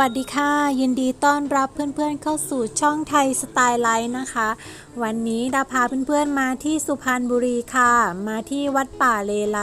สวัสดีค่ะ ยินดีต้อนรับเพื่อนๆเข้าสู่ช่องไทยสไตล์ไลฟ์นะคะ วันนี้ดาพาเพื่อนๆมาที่สุพรรณบุรีค่ะ มาที่วัดป่าเลไล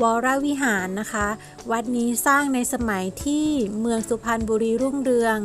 วรวิหารนะคะ วัดนี้สร้างในสมัยที่เมืองสุพรรณบุรีรุ่งเรือง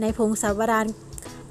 ในพงศาวดาร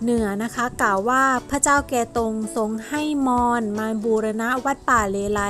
เหนือนะคะ กล่าวว่าพระเจ้าแกตงทรงให้มอญมาบูรณะวัดป่าเลไล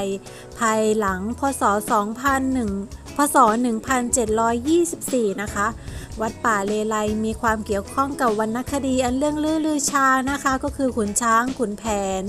ภายหลังพศ 2001 พศ 1724 นะคะ วัดป่าเลไลมีความเกี่ยวข้องกับวรรณคดีอันเรื่องลือลือชานะคะ ก็คือขุนช้างขุนแผน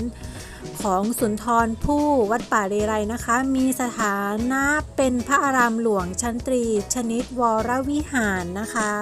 ของสุนทรผู้วัดป่าเลไลนะคะ มีสถานะเป็นพระอารามหลวงชั้นตรี ชนิดวรวิหารนะคะ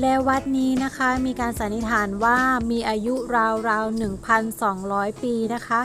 และวัดนี้นะคะมีการสันนิษฐานว่ามีอายุราวๆ 1,200 ปีนะคะ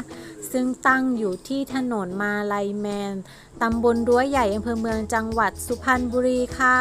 ซึ่งตั้งอยู่ที่ถนนมาลายแมน ตำบลรั้วใหญ่อำเภอเมืองจังหวัดสุพรรณบุรีค่ะ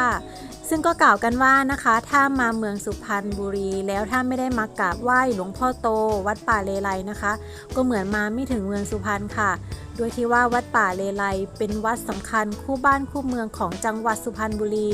ซึ่งก็กล่าวกันว่านะคะ ถ้ามาเมืองสุพรรณบุรี แล้วถ้าไม่ได้มากราบไหว้หลวงพ่อโต วัดป่าเลไลนะคะ ก็เหมือนมาไม่ถึงเมืองสุพรรณค่ะ โดยที่ว่าวัดป่าเลไลเป็นวัดสำคัญคู่บ้านคู่เมืองของจังหวัดสุพรรณบุรี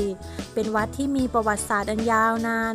เป็นวัดที่มีประวัติศาสตร์อันยาวนาน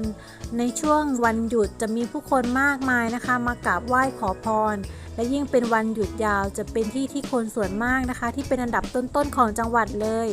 ในช่วงวันหยุดจะมีผู้คนมากมายนะคะ มากราบไหว้ขอพรและยิ่งเป็นวันหยุดยาวจะเป็นที่ที่คนส่วนมากนะคะ ที่เป็นอันดับต้นๆของจังหวัดเลย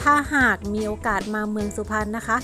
ถ้าหากมีโอกาสมาเมืองสุพรรณนะคะ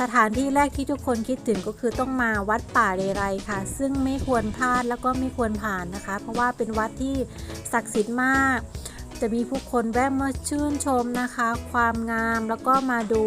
สถานที่แรกที่ทุกคนคิดถึงก็คือต้องมาวัดป่าเรไรค่ะ ซึ่งไม่ควรพลาดแล้วก็ไม่ควรผ่านนะคะ เพราะว่าเป็นวัดที่ศักดิ์สิทธิ์มาก จะมีผู้คนแวะมาชื่นชมนะคะ ความงามแล้วก็มาดู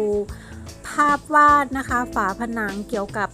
ภาพวาดนะคะ ฝาผนังเกี่ยวกับ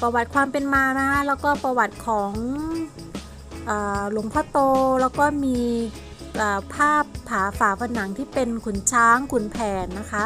ประวัติความเป็นมานะคะแล้วก็ประวัติของ หลวงพ่อโตแล้วก็มีภาพผาฝาผนังที่เป็นขุนช้างขุนแผนนะคะ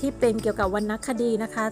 ที่เป็นเกี่ยวกับวรรณคดีนะคะ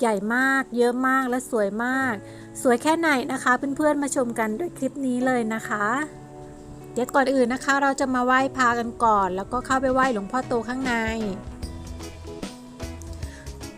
ใหญ่มากเยอะมากและสวยมาก สวยแค่ไหนนะคะเพื่อนๆมาชมกันด้วยคลิปนี้เลยนะคะ เดี๋ยวก่อนอื่นนะคะ เราจะมาไหว้พระกันก่อน แล้วก็เข้าไปไหว้หลวงพ่อโตข้างใน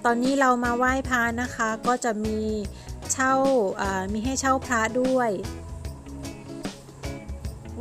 ตอนนี้เรามาไหว้พระนะคะก็จะมีเช่ามีให้เช่าพระด้วย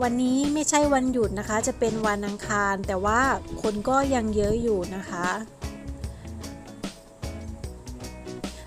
วันนี้ไม่ใช่วันหยุดนะคะ จะเป็นวันอังคาร แต่ว่าคนก็ยังเยอะอยู่นะคะ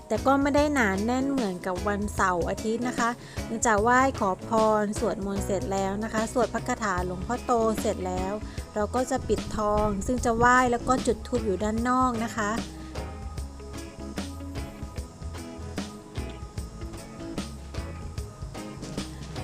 แต่ก็ไม่ได้หนานแน่นเหมือนกับวันเสาร์อาทิตย์นะคะหลังจากไหว้ขอพรสวดมนต์เสร็จแล้วนะคะ สวดพระคาถาหลวงพ่อโตเสร็จแล้ว เราก็จะปิดทอง ซึ่งจะไหว้แล้วก็จุดธูปอยู่ด้านนอกนะคะ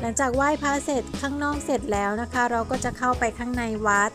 หลังจากไหว้พระเสร็จข้างนอกเสร็จแล้วนะคะ เราก็จะเข้าไปข้างในวัด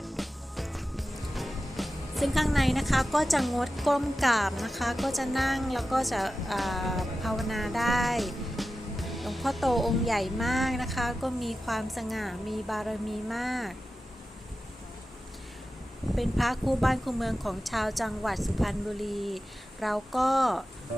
ซึ่งข้างในนะคะก็จะงดก้มกราบนะคะ ก็จะนั่งแล้วก็จะาภาวนาได้หลวงพ่อโตองค์ใหญ่มากนะคะ ก็มีความสง่ามีบารมีมาก เป็นพระคู่บ้านคู่เมืองของชาวจังหวัดสุพรรณบุรี เราก็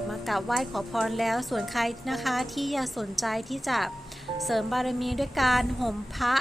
มากราบไหว้ขอพรแล้วส่วนใครนะคะที่อยากสนใจที่จะ เสริมบารมีด้วยการห่มพระ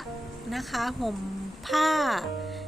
นะคะห่มผ้า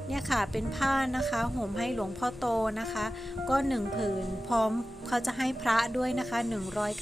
เนี่ยค่ะเป็นผ้านะคะห่มให้หลวงพ่อโตนะคะ ก็หนึ่งผืนพร้อมเขาจะให้พระด้วยนะคะ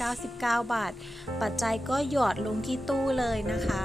199 บาท ปัจจัยก็หยอดลงที่ตู้เลยนะคะ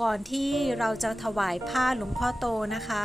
ก่อนที่เราจะถวายผ้าหลวงพ่อโตนะคะ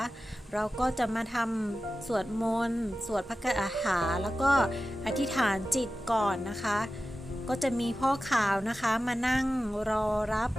เราก็จะมาทำสวดมนต์สวดพระกอาหารแล้วก็อธิษฐานจิตก่อนนะคะ ก็จะมีพ่อขาวนะคะมานั่งรอรับ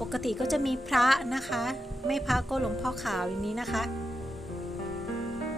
ปกติก็จะมีพระนะคะ ไม่พระก็หลวงพ่อขาวอย่างนี้นะคะ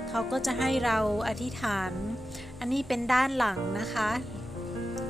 เขาก็จะให้เราอธิษฐาน อันนี้เป็นด้านหลังนะคะ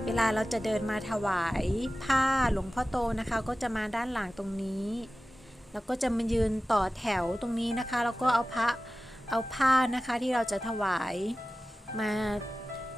เวลาเราจะเดินมาถวายผ้าหลวงพ่อโตนะคะ ก็จะมาด้านหลังตรงนี้ แล้วก็จะมายืนต่อแถวตรงนี้นะคะ แล้วก็เอาพระเอาผ้านะคะที่เราจะถวายมา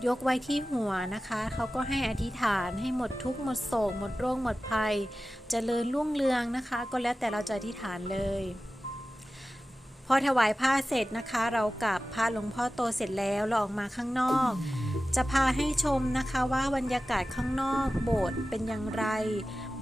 ยกไว้ที่หัวนะคะ เขาก็ให้อธิษฐานให้หมดทุกข์หมดโศกหมดโรคหมดภัยจเจริญรุ่งเรืองนะคะ ก็แล้วแต่เราจะอธิษฐานเลย พอถวายผ้าเสร็จนะคะ เรากราบพระหลวงพ่อโตเสร็จแล้วเราออกมาข้างนอก จะพาให้ชมนะคะว่าบรรยากาศข้างนอกโบสถ์เป็นอย่างไร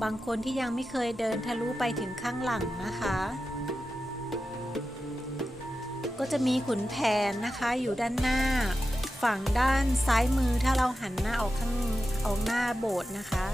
บางคนที่ยังไม่เคยเดินทะลุไปถึงข้างหลังนะคะก็จะมีขุนแผนนะคะอยู่ด้านหน้า ฝั่งด้านซ้ายมือถ้าเราหันหน้าออกข้างออกหน้าโบสถ์นะคะ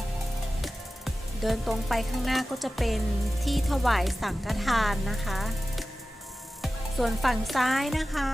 เดินตรงไปข้างหน้าก็จะเป็นที่ถวายสังฆทานนะคะ ส่วนฝั่งซ้ายนะคะ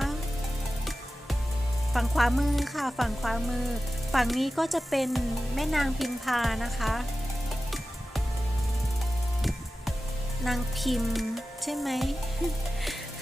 ฝั่งขวามือค่ะ ฝั่งขวามือ ฝั่งนี้ก็จะเป็นแม่นางพิมพานะคะ นางพิมพ์ใช่ไหม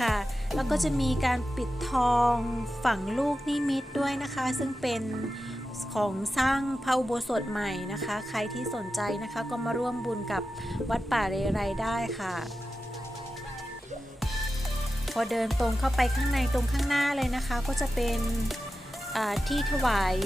ค่ะ แล้วก็จะมีการปิดทองฝังลูกนิมิตด้วยนะคะ ซึ่งเป็นของสร้างพระอุโบสถใหม่นะคะ ใครที่สนใจนะคะก็มาร่วมบุญกับวัดป่าเรไรได้ค่ะ พอเดินตรงเข้าไปข้างในตรงข้างหน้าเลยนะคะ ก็จะเป็นที่ถวาย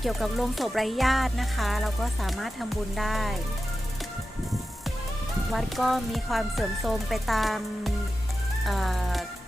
เกี่ยวกับโรงศพไร้ญาตินะคะ เราก็สามารถทำบุญได้ วัดก็มีความเสื่อมโทรมไปตาม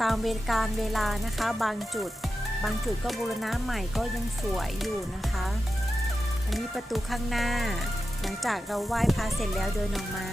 ตามเวลการเวลานะคะ บางจุด บางจุดก็บูรณะใหม่ก็ยังสวยอยู่นะคะ อันนี้ประตูข้างหน้า หลังจากเราไหว้พระเสร็จแล้วเดินออกมา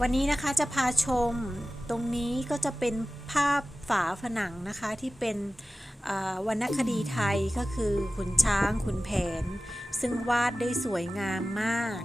วันนี้นะคะจะพาชมตรงนี้ก็จะเป็นภาพฝาผนังนะคะที่เป็นวรรณคดีไทยก็คือขุนช้างขุนแผน ซึ่งวาดได้สวยงามมาก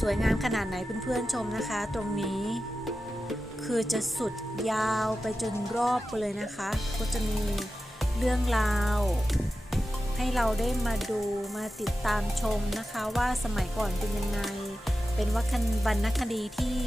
สวยงามขนาดไหนเพื่อนๆชมนะคะ ตรงนี้ คือจะสุดยาวไปจนรอบไปเลยนะคะ ก็จะมีเรื่องราว ให้เราได้มาดูมาติดตามชมนะคะว่าสมัยก่อนเป็นยังไง เป็นวัควรรณคดีที่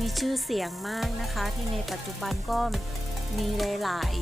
มีชื่อเสียงมากนะคะ ที่ในปัจจุบันก็มีหลาย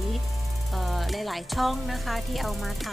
ๆหลาย ๆ ช่องนะคะที่เอามาท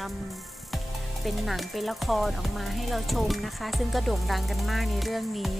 ำเป็นหนังเป็นละครออกมาให้เราชมนะคะ ซึ่งก็โด่งดังกันมากในเรื่องนี้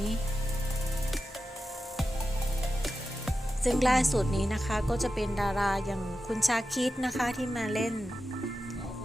ซึ่งล่าสุดนี้นะคะก็จะเป็นดาราอย่างคุณชาคิดนะคะที่มาเล่น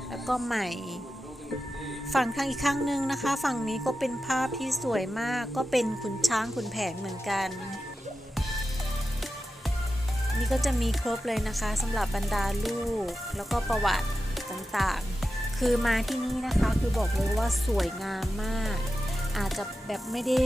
แล้วก็ใหม่ ฝั่งทางอีกข้างหนึงนะคะ ฝั่งนี้ก็เป็นภาพที่สวยมากก็เป็นขุนช้างขุนแผนเหมือนกัน นี่ก็จะมีครบเลยนะคะสำหรับบรรดาลูกแล้วก็ประวัติต่างๆ คือมาที่นี่นะคะคือบอกเลยว่าสวยงามมาก อาจจะแบบไม่ได้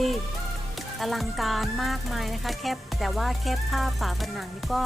อลังการมากมายนะคะแค่แต่ว่าแค่ภาพฝาผนังนี่ก็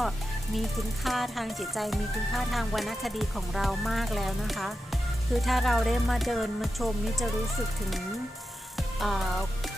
มีคุณค่าทางจิตใจ มีคุณค่าทางวรรณคดีของเรามากแล้วนะคะ คือถ้าเราได้มาเดินมาชมนี่จะรู้สึกถึง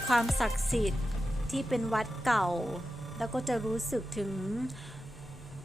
ความศักดิ์สิทธิ์ที่เป็นวัดเก่า แล้วก็จะรู้สึกถึง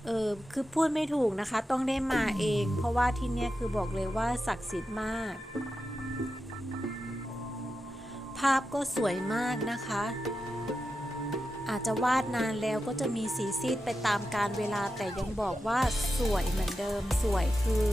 เออคือพูดไม่ถูกนะคะ ต้องได้มาเอง เพราะว่าที่เนี่ยคือบอกเลยว่าศักดิ์สิทธิ์มาก ภาพก็สวยมากนะคะ อาจจะวาดนานแล้วก็จะมีสีซีดไปตามการเวลาแต่ยังบอกว่าสวยเหมือนเดิมสวยคือ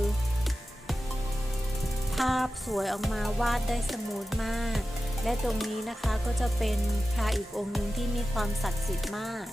ภาพสวยออกมาวาดได้สมูทมาก และตรงนี้นะคะก็จะเป็นพระอีกองค์หนึ่งที่มีความศักดิ์สิทธิ์มาก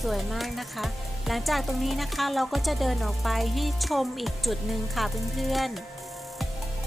สวยมากนะคะ หลังจากตรงนี้นะคะเราก็จะเดินออกไปให้ชมอีกจุดหนึ่งค่ะเพื่อนๆ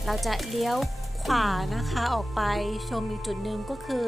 เราจะเลี้ยวขวานะคะออกไปชมอีกจุดหนึ่งก็คือ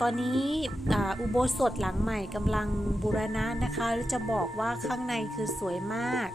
ตอนนี้อุโบสถหลังใหม่กำลังบูรณะนะคะจะบอกว่าข้างในคือสวยมาก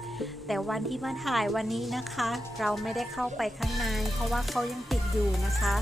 แต่วันที่มาถ่ายวันนี้นะคะ เราไม่ได้เข้าไปข้างใน เพราะว่าเขายังปิดอยู่นะคะ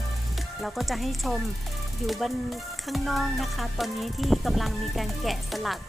เราก็จะให้ชมอยู่บนข้างนอกนะคะ ตอนนี้ที่กำลังมีการแกะสลัก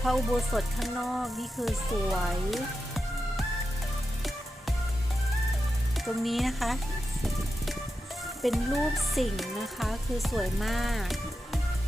พระอุโบสถข้างนอกนี่คือสวย ตรงนี้นะคะ เป็นรูปสิ่งนะคะคือสวยมาก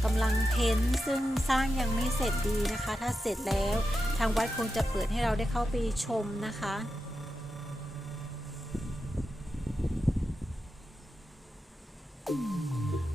กำลังเพ้นท์ซึ่งสร้างยังไม่เสร็จดีนะคะ ถ้าเสร็จแล้วทางวัดคงจะเปิดให้เราได้เข้าไปชมนะคะ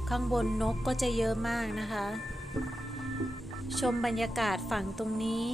ข้างบนนกก็จะเยอะมากนะคะ ชมบรรยากาศฝั่งตรงนี้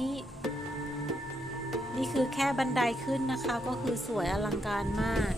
นี่คือแค่บันไดขึ้นนะคะ ก็คือสวยอลังการมาก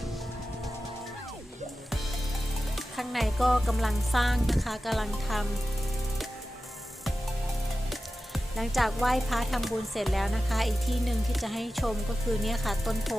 ข้างในก็กำลังสร้างนะคะกำลังทำหลังจากไหว้พระทำบุญเสร็จแล้วนะคะ อีกที่หนึ่งที่จะให้ชมก็คือเนี่ยค่ะ ต้นโพ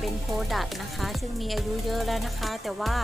เป็นโพดัดนะคะ ซึ่งมีอายุเยอะแล้วนะคะ แต่ว่า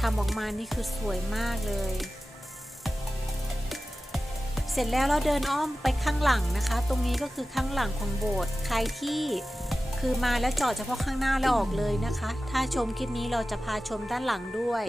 ทำออกมานี่คือสวยมากเลย เสร็จแล้วเราเดินอ้อมไปข้างหลังนะคะ ตรงนี้ก็คือข้างหลังของโบสถ์ใครที่คือมาแล้วจอดเฉพาะข้างหน้าแล้วออกเลยนะคะ ถ้าชมคลิปนี้เราจะพาชมด้านหลังด้วย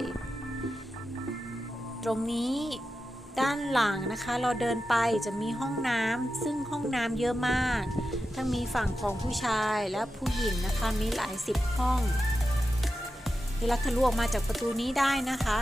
ตรงนี้ด้านหลังนะคะ เราเดินไปจะมีห้องน้ำซึ่งห้องน้ำเยอะมาก ทั้งมีฝั่งของผู้ชายและผู้หญิงนะคะมีหลายสิบห้องเวลาทะลุออกมาจากประตูนี้ได้นะคะ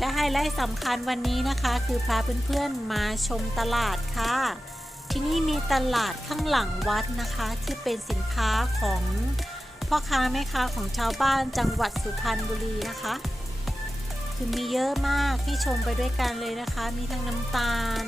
และไฮไลท์สำคัญวันนี้นะคะ คือพาเพื่อนๆมาชมตลาดค่ะ ที่นี่มีตลาดข้างหลังวัดนะคะ ที่เป็นสินค้าของพ่อค้าแม่ค้าของชาวบ้านจังหวัดสุพรรณบุรีนะคะ คือมีเยอะมากที่ชมไปด้วยกันเลยนะคะ มีทั้งน้ำตาล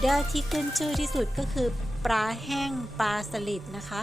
เด้อที่ขึ้นชื่อที่สุดก็คือปลาแห้งปลาสลิดนะคะ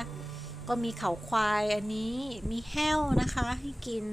ก็มีเขาควายอันนี้มีแห้วนะคะให้กิน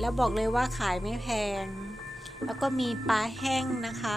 แล้วบอกเลยว่าขายไม่แพง แล้วก็มีปลาแห้งนะคะ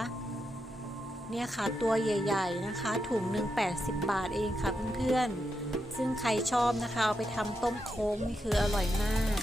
เนี่ยค่ะตัวใหญ่ ๆนะคะ ถุงหนึ่ง80 บาทเองค่ะเพื่อนๆ ซึ่งใครชอบนะคะเอาไปทำต้มโค้งนี่คืออร่อยมาก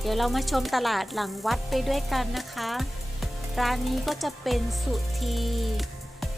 เดี๋ยวเรามาชมตลาดหลังวัดไปด้วยกันนะคะ ร้านนี้ก็จะเป็นสุธี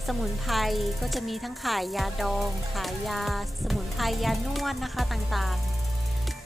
สมุนไพรก็จะมีทั้งขายยาดอง ขายยาสมุนไพรยานวดนะคะต่างๆ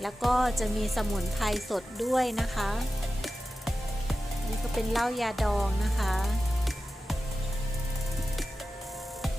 แล้วก็จะมีสมุนไพรสดด้วยนะคะ นี่ก็เป็นเหล้ายาดองนะคะ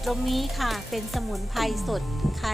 ตรงนี้ค่ะเป็นสมุนไพรสดใคร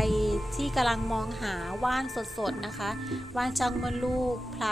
ที่กำลังมองหาว่านสดๆนะคะว่านจังมะลูกไพร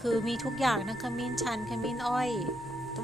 คือมีทุกอย่างนะขมิ้นชันขมิ้นอ้อย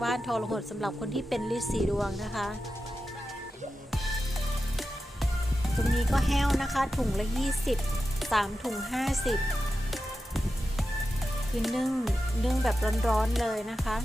ว่านทรหดสำหรับคนที่เป็นลิดสีดวงนะคะ ตรงนี้ก็แห้วนะคะถุงละ 20 3ถุง 50 คือนึ่งนึ่งแบบร้อนๆเลยนะคะ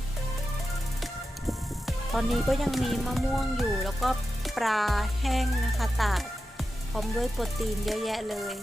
ตอนนี้ก็ยังมีมะม่วงอยู่แล้วก็ปลาแห้งนะคะตากพร้อมด้วยโปรตีนเยอะแยะเลย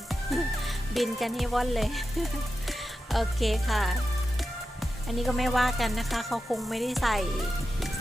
บินกันให้ว่อนเลย โอเคค่ะ อันนี้ก็ไม่ว่ากันนะคะ เขาคงไม่ได้ใส่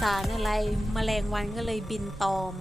สารอะไรมแมลงวันก็เลยบินตอม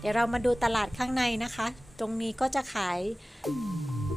เดี๋ยวเรามาดูตลาดข้างในนะคะ ตรงนี้ก็จะขาย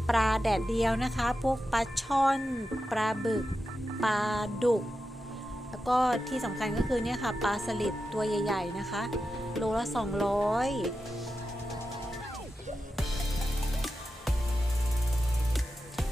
ปลาแดดเดียวนะคะ พวกปลาช่อน ปลาบึก ปลาดุก แล้วก็ที่สำคัญก็คือเนี่ยค่ะปลาสลิดตัวใหญ่ ๆ นะคะ โลละ 200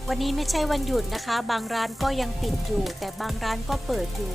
วันนี้ไม่ใช่วันหยุดนะคะ บางร้านก็ยังปิดอยู่ แต่บางร้านก็เปิดอยู่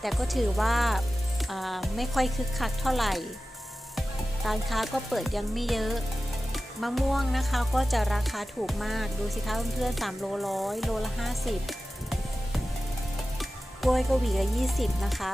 แต่ก็ถือว่าอ่าไม่ค่อยคึกคักเท่าไหร่ ร้านค้าก็เปิดยังไม่เยอะ มะม่วงนะคะก็จะราคาถูกมากดูสิคะเพื่อนๆ3โลร้อยโลละ 50 กล้วยก็หวีละ20 นะคะ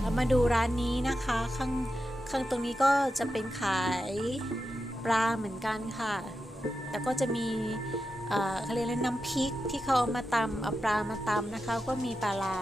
แล้วมาดูร้านนี้นะคะข้างข้างตรงนี้ก็จะเป็นขายปลาเหมือนกันค่ะ แต่ก็จะมีเขาเรียกน้ำพริกที่เขาเอามาตำเอาปลามาตำนะคะ ก็มีปลาร้า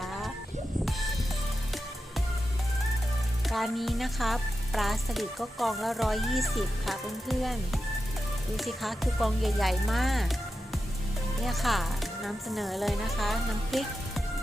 ร้านนี้นะคะปลาสลิดก็กองละ120ค่ะเพื่อนๆดูสิคะคือกองใหญ่ ๆ มาก เนี่ยค่ะนำเสนอเลยนะคะน้ำพริก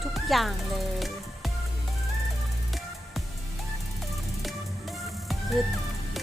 ทุกอย่างเลยคือ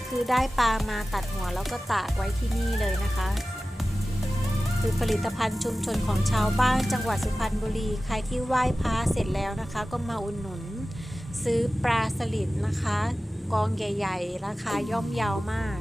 คือได้ปลามาตัดหัวแล้วก็ตากไว้ที่นี่เลยนะคะ คือผลิตภัณฑ์ชุมชนของชาวบ้านจังหวัดสุพรรณบุรี ใครที่ไหว้พระเสร็จแล้วนะคะ ก็มาอุดหนุน ซื้อปลาสลิดนะคะ กองใหญ่ ๆ ราคาย่อมเยาวมาก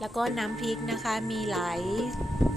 แล้วก็น้ำพริกนะคะมีหลาย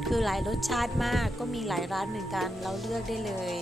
คือหลายรสชาติมากก็มีหลายร้านเหมือนกันเราเลือกได้เลย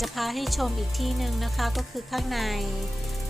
จะพาให้ชมอีกที่หนึ่งนะคะก็คือข้างใน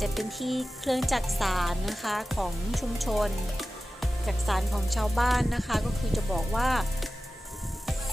จะเป็นที่เครื่องจักสารนะคะของชุมชน จักสารของชาวบ้านนะคะ ก็คือจะบอกว่า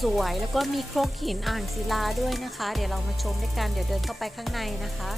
สวยแล้วก็มีครกหินอ่างศิลาด้วยนะคะ เดี๋ยวเรามาชมด้วยกันเดี๋ยวเดินเข้าไปข้างในนะคะ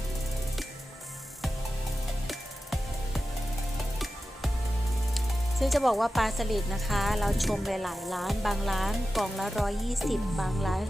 ซึ่งจะบอกว่าปลาสลิดนะคะ เราชมหลายๆร้านบางร้านกล่องละ 120 บางร้าน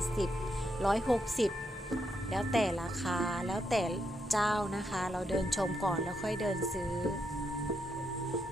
140 160 แล้วแต่ราคาแล้วแต่เจ้านะคะ เราเดินชมก่อนแล้วค่อยเดินซื้อ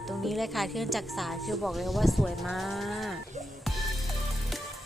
ตรงนี้เลยค่ะเครื่องจักสารคือบอกเลยว่าสวยมาก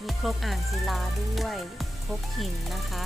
มีครกอ่างศิลาด้วยครกหินนะคะ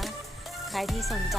ใครที่สนใจ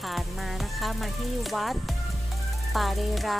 ผ่านมานะคะมาที่วัดป่าเรไร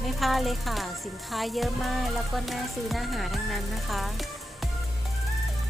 ไม่พลาดเลยค่ะ สินค้าเยอะมากแล้วก็น่าซื้อน่าหาทั้งนั้นนะคะ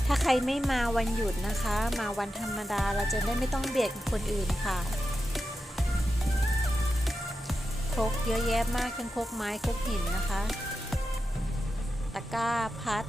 ถ้าใครไม่มาวันหยุดนะคะ มาวันธรรมดาเราจะได้ไม่ต้องเบียดคนอื่นค่ะครกเยอะแยะมากทั้งครกไม้ครกหินนะคะ ตะกร้าพัด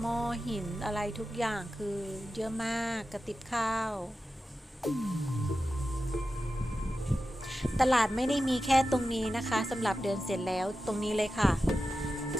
หม้อหินอะไรทุกอย่างคือเยอะมากกระติบข้าว ตลาดไม่ได้มีแค่ตรงนี้นะคะสำหรับเดินเสร็จแล้วตรงนี้เลยค่ะ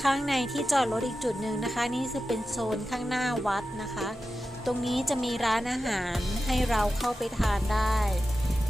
ข้างในที่จอดรถอีกจุดหนึ่งนะคะ นี่จะเป็นโซนข้างหน้าวัดนะคะ ตรงนี้จะมีร้านอาหารให้เราเข้าไปทานได้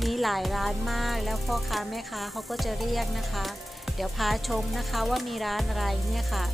มีหลายร้านมากแล้วพ่อค้าแม่ค้าเขาก็จะเรียกนะคะ เดี๋ยวพาชมนะคะว่ามีร้านอะไรเนี่ยค่ะ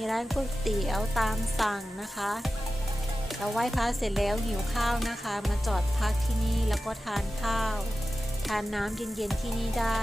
มีร้านก๋วยเตี๋ยวตามสั่งนะคะ เราไหว้พระเสร็จแล้วหิวข้าวนะคะ มาจอดพักที่นี่แล้วก็ทานข้าว ทานน้ำเย็นๆที่นี่ได้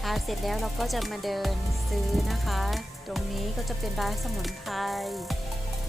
ทานเสร็จแล้วเราก็จะมาเดินซื้อนะคะ ตรงนี้ก็จะเป็นร้านสมุนไพร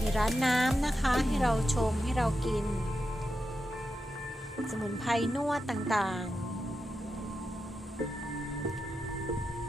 มีร้านน้ำนะคะให้เราชมให้เรากิน สมุนไพรนวดต่างๆ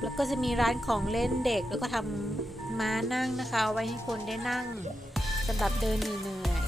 แล้วก็จะมีร้านของเล่นเด็ก แล้วก็ทำม้านั่งนะคะ ไว้ให้คนได้นั่งสำหรับเดินเหนื่อย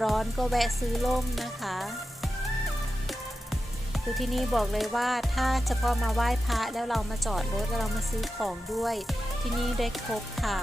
ร้อนก็แวะซื้อล่มนะคะคือที่นี่บอกเลยว่าถ้าเฉพาะมาไหว้พระแล้วเรามาจอดรถแล้วเรามาซื้อของด้วย ที่นี่ได้ครบค่ะ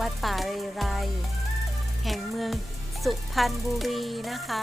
วัดป่าเรไร แห่งเมืองสุพรรณบุรีนะคะ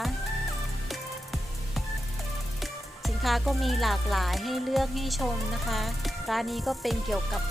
ค้าก็มีหลากหลายให้เลือกให้ชมนะคะ ร้านนี้ก็เป็นเกี่ยวกับ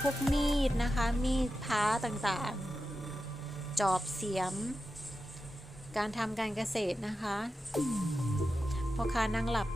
พวกมีดนะคะ มีดพ้าต่างๆ จอบเสียม การทำการเกษตรนะคะพ่อค้านั่งหลับ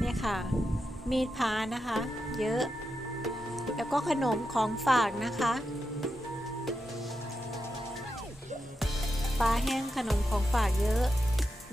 เนี่ยค่ะ มีดพ้านะคะ เยอะ แล้วก็ขนมของฝากนะคะปลาแห้งขนมของฝากเยอะ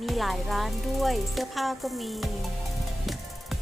มีหลายร้านด้วย เสื้อผ้าก็มี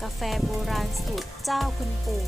กาแฟโบราณสูตรเจ้าคุณปู่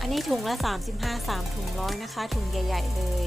อันนี้ถุงละ 35 3 ถุงร้อยนะคะ ถุงใหญ่ ๆ เลย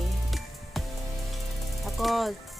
แล้วก็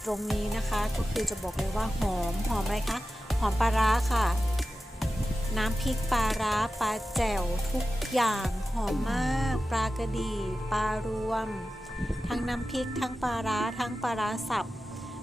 ตรงนี้นะคะก็คือจะบอกเลยว่าหอม หอมอะไรคะ หอมปลาร้าค่ะ น้ำพริกปลาร้าปลาแจ่วทุกอย่างหอมมาก ปลากระดีปลารวม ทั้งน้ำพริก ทั้งปลาร้า ทั้งปลาร้าสับ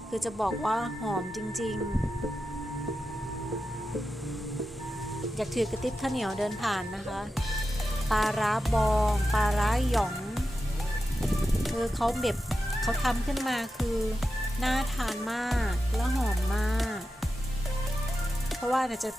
คือจะบอกว่าหอมจริง ๆ อยากถือกระติบข้าวเหนียวเดินผ่านนะคะ ปลาร้าบอง ปลาร้าหยอง คือเขาแบบเขาทำขึ้นมาคือน่าทานมากแล้วหอมมาก เพราะว่าเนี่ยจะ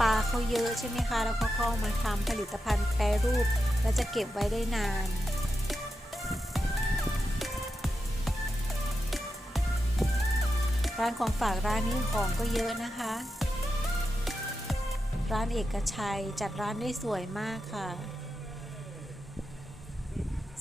ปลาเขาเยอะใช่ไหมคะ แล้วเขาก็เอามาทำผลิตภัณฑ์แปรรูป แล้วจะเก็บไว้ได้นาน ร้านของฝากร้านนี้ของก็เยอะนะคะ ร้านเอกชัยจัดร้านได้สวยมากค่ะ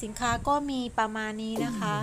สินค้าก็มีประมาณนี้นะคะ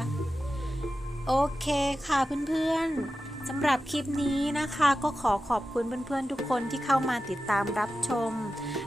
โอเคค่ะเพื่อนๆสำหรับคลิปนี้นะคะก็ขอขอบคุณเพื่อนๆทุกคนที่เข้ามาติดตามรับชม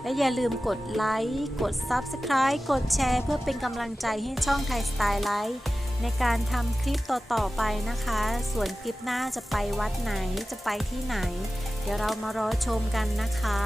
และอย่าลืมกดไลค์ กด Subscribe กดแชร์ เพื่อเป็นกำลังใจให้ช่องไทยสไตล์ไลฟ์ ในการทำคลิปต่อๆไปนะคะ ส่วนคลิปหน้าจะไปวัดไหนจะไปที่ไหน เดี๋ยวเรามารอชมกันนะคะ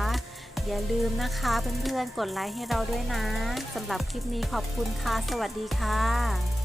อย่าลืมนะคะเพื่อนๆกดไลค์ให้เราด้วยนะสำหรับคลิปนี้ขอบคุณค่ะ สวัสดีค่ะ